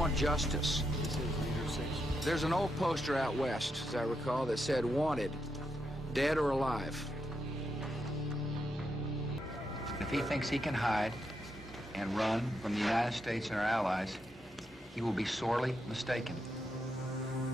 want justice. There's an old poster out west, as I recall, that said, wanted, dead or alive. If he thinks he can hide and run from the United States and our allies, he will be sorely mistaken.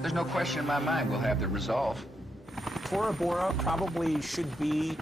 There's no question in my mind we'll have the resolve. Tora Bora probably should be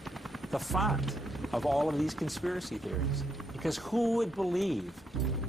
the font of all of these conspiracy theories. Because who would believe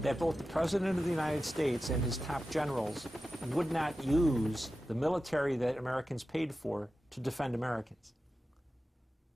that both the President of the United States and his top generals would not use the military that Americans paid for to defend Americans?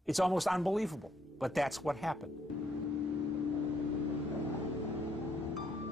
It's almost unbelievable, but that's what happened.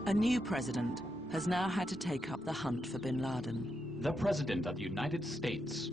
A new president has now had to take up the hunt for bin Laden. The President of the United States.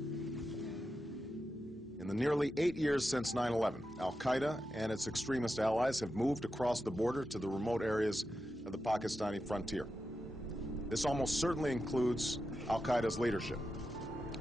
In the nearly eight years since 9-11, al-Qaeda and its extremist allies have moved across the border to the remote areas of the Pakistani frontier. This almost certainly includes al-Qaeda's leadership,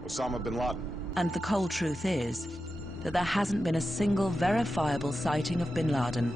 Osama bin Laden. And the cold truth is that there hasn't been a single verifiable sighting of bin Laden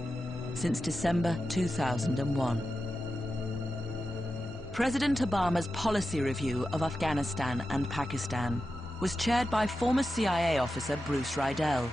since December 2001. President Obama's policy review of Afghanistan and Pakistan was chaired by former CIA officer Bruce Riedel,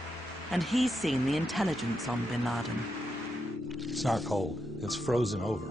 and he's seen the intelligence on bin Laden. It's not cold, it's frozen over.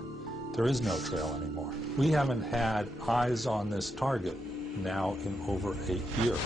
There is no trail anymore. We haven't had eyes on this target now in over eight years.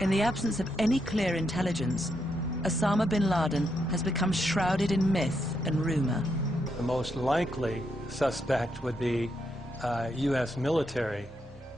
In the absence of any clear intelligence, Osama bin Laden has become shrouded in myth and rumor. The most likely suspect would be uh, U.S. military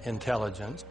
intelligence.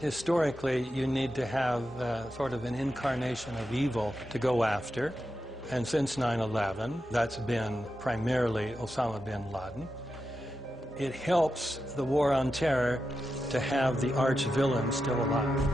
Historically, you need to have uh, sort of an incarnation of evil to go after. And since 9-11, that's been primarily Osama bin Laden. It helps the war on terror to have the arch villain still alive.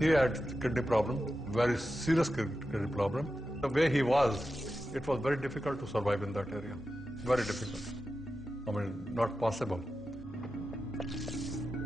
He had kidney problem, very serious kidney problem. The way he was, it was very difficult to survive in that area. Very difficult. I mean, not possible.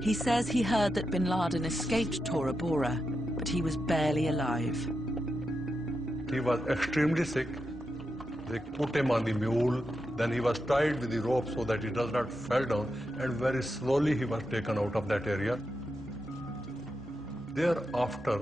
He says he heard that bin Laden escaped Tora Bora, but he was barely alive. He was extremely sick. They put him on the mule, then he was tied with the rope so that he does not fall down, and very slowly he was taken out of that area. Thereafter,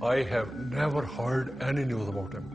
I have never heard any news about him.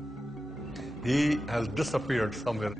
He has disappeared somewhere.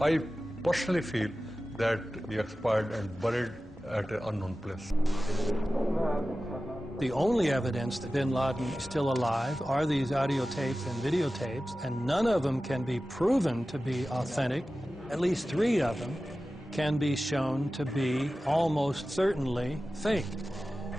I personally feel that he expired and buried at an unknown place. The only evidence that bin Laden is still alive are these audio tapes and videotapes, and none of them can be proven to be authentic. At least three of them can be shown to be almost certainly fake.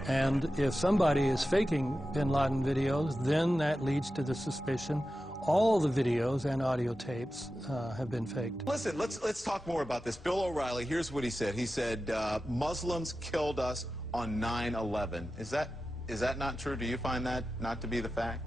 And if somebody is faking bin Laden videos, then that leads to the suspicion all the videos and audio tapes uh, have been faked. Listen, let's let's talk more about this. Bill O'Reilly, here's what he said. He said uh, Muslims killed us on 9/11. Is that is that not true? Do you find that not to be the fact?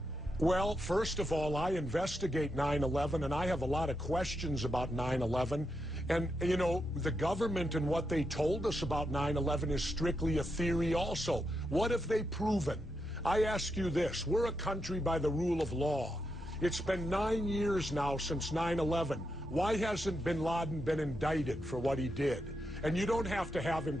Well, first of all, I investigate 9/11, and I have a lot of questions about 9/11. And, you know, the government and what they told us about 9-11 is strictly a theory also. What have they proven? I ask you this. We're a country by the rule of law. It's been nine years now since 9-11. Why hasn't bin Laden been indicted for what he did? And you don't have to have him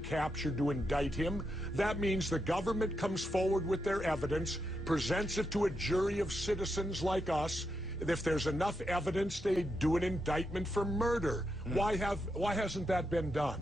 captured to indict him. That means the government comes forward with their evidence, presents it to a jury of citizens like us, if there's enough evidence, they do an indictment for murder. Mm. Why have why hasn't that been done?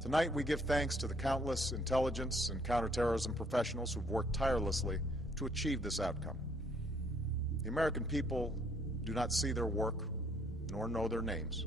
Tonight we give thanks to the countless intelligence and counterterrorism professionals who've worked tirelessly to achieve this outcome. The American people do not see their work nor know their names.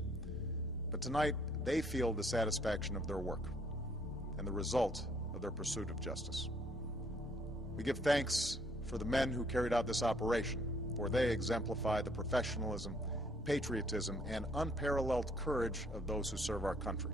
But tonight they feel the satisfaction of their work and the result of their pursuit of justice. We give thanks for the men who carried out this operation for they exemplify the professionalism, patriotism, and unparalleled courage of those who serve our country.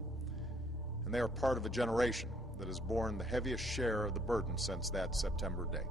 And they are part of a generation that has borne the heaviest share of the burden since that September day.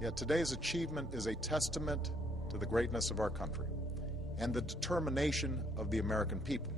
Yet today's achievement is a testament to the greatness of our country and the determination of the American people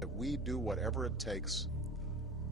that we do whatever it takes.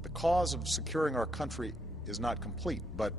The cause of securing our country is not complete, but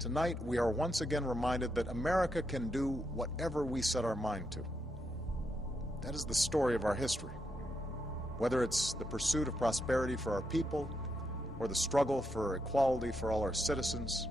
Tonight, we are once again reminded that America can do whatever we set our mind to. That is the story of our history. Whether it's the pursuit of prosperity for our people or the struggle for equality for all our citizens,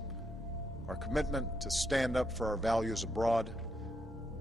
our commitment to stand up for our values abroad,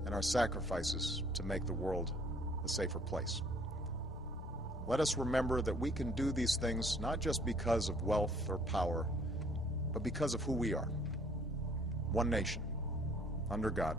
and our sacrifices to make the world a safer place. Let us remember that we can do these things not just because of wealth or power, but because of who we are. One nation, under God,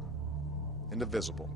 indivisible,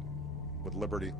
with liberty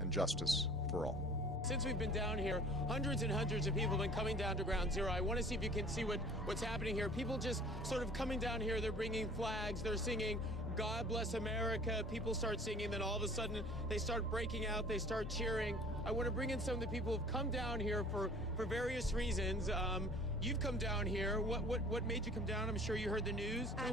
and justice for all. Since we've been down here, hundreds and hundreds of people have been coming down to Ground Zero. I want to see if you can see what, what's happening here. People just sort of coming down here, they're bringing flags, they're singing God Bless America. People start singing, then all of a sudden they start breaking out, they start cheering. I want to bring in some of the people who've come down here for, for various reasons. Um, You've come down here. What, what what made you come down? I'm sure you heard the news. Tell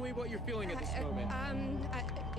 me what you're feeling at this moment. Um,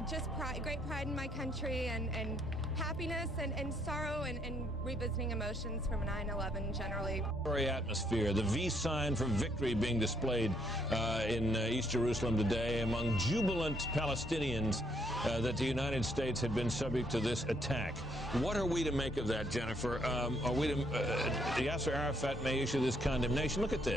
just pride, great pride in my country and, and happiness and, and sorrow and, and revisiting emotions from 9-11 generally. Atmosphere, the V sign for victory being displayed uh, in uh, East Jerusalem today among jubilant Palestinians uh, that the United States had been subject to this attack. What are we to make of that, Jennifer? Um, are we to, uh, Yasser Arafat may issue this condemnation. Look at this.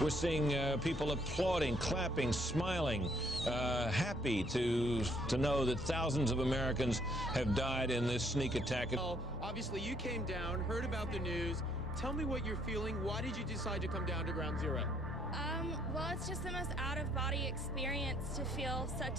We're seeing uh, people applauding, clapping, smiling, uh, happy to, to know that thousands of Americans have died in this sneak attack. Well, obviously, you came down, heard about the news. Tell me what you're feeling. Why did you decide to come down to Ground Zero? Um, well, it's just the most out-of-body experience to feel such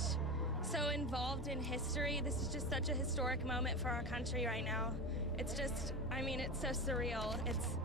so involved in history. This is just such a historic moment for our country right now. It's just, I mean, it's so surreal. It's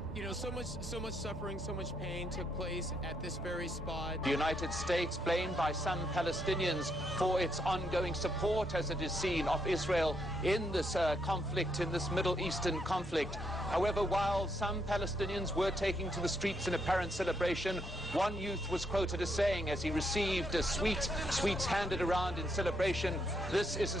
you know, so much, so much suffering, so much pain took place at this very spot. The United States, blamed by some Palestinians for its ongoing support, as it is seen, of Israel in this uh, conflict, in this Middle Eastern conflict. However, while some Palestinians were taking to the streets in apparent celebration, one youth was quoted as saying, as he received a sweet, sweets handed around in celebration, this is a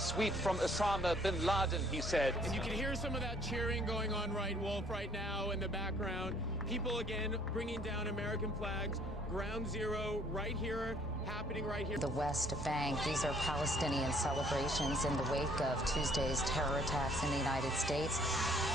sweet from Osama bin Laden, he said. And you can hear some of that cheering going on, right, Wolf, right now in the background. People, again, bringing down American flags. Ground Zero right here happening right here. The West Bank. These are Palestinian celebrations in the wake of Tuesday's terror attacks in the United States.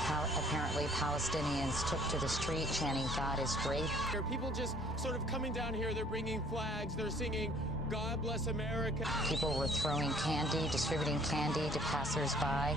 How apparently Palestinians took to the street chanting, God is great. People just sort of coming down here, they're bringing flags, they're singing, God bless America. People were throwing candy, distributing candy to passersby.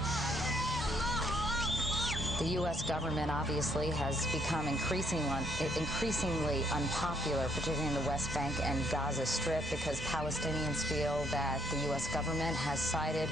The U.S. government obviously has become increasingly, increasingly unpopular, particularly in the West Bank and Gaza Strip, because Palestinians feel that the U.S. government has sided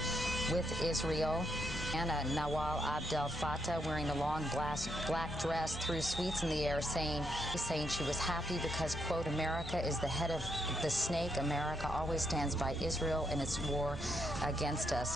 with Israel. Anna Nawal Abdel Fattah wearing a long black dress threw sweets in the air saying, saying she was happy because, quote, America is the head of the snake. America always stands by Israel in its war against us.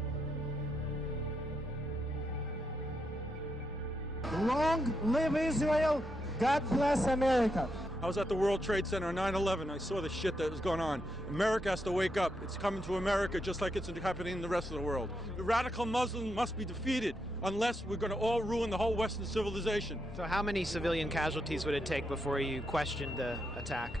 Long live Israel. God bless America. I was at the World Trade Center on 9-11. I saw the shit that was going on. America has to wake up. It's coming to America just like it's happening in the rest of the world. The radical Muslims must be defeated unless we're going to all ruin the whole Western civilization. So how many civilian casualties would it take before you questioned the attack?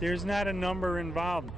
There's not a number involved.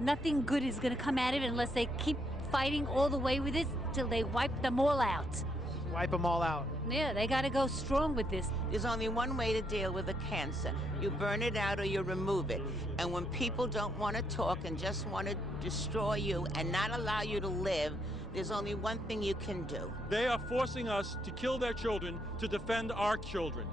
Nothing good is going to come out of it unless they keep fighting all the way with this till they wipe them all out. Wipe them all out. Yeah, they got to go strong with this. There's only one way to deal with a cancer. You burn it out or you remove it. And when people don't want to talk and just want to destroy you and not allow you to live, there's only one thing you can do. They are forcing us to kill their children to defend our children.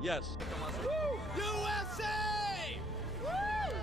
Yes. Woo! USA! Woo!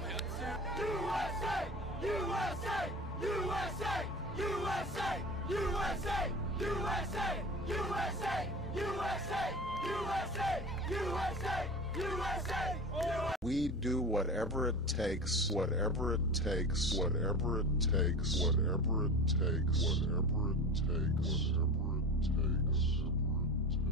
USA! USA! USA! USA! USA! USA! USA! USA! USA! USA! USA! We do whatever it takes, whatever it takes, whatever it takes, whatever it takes, whatever it takes, whatever it takes.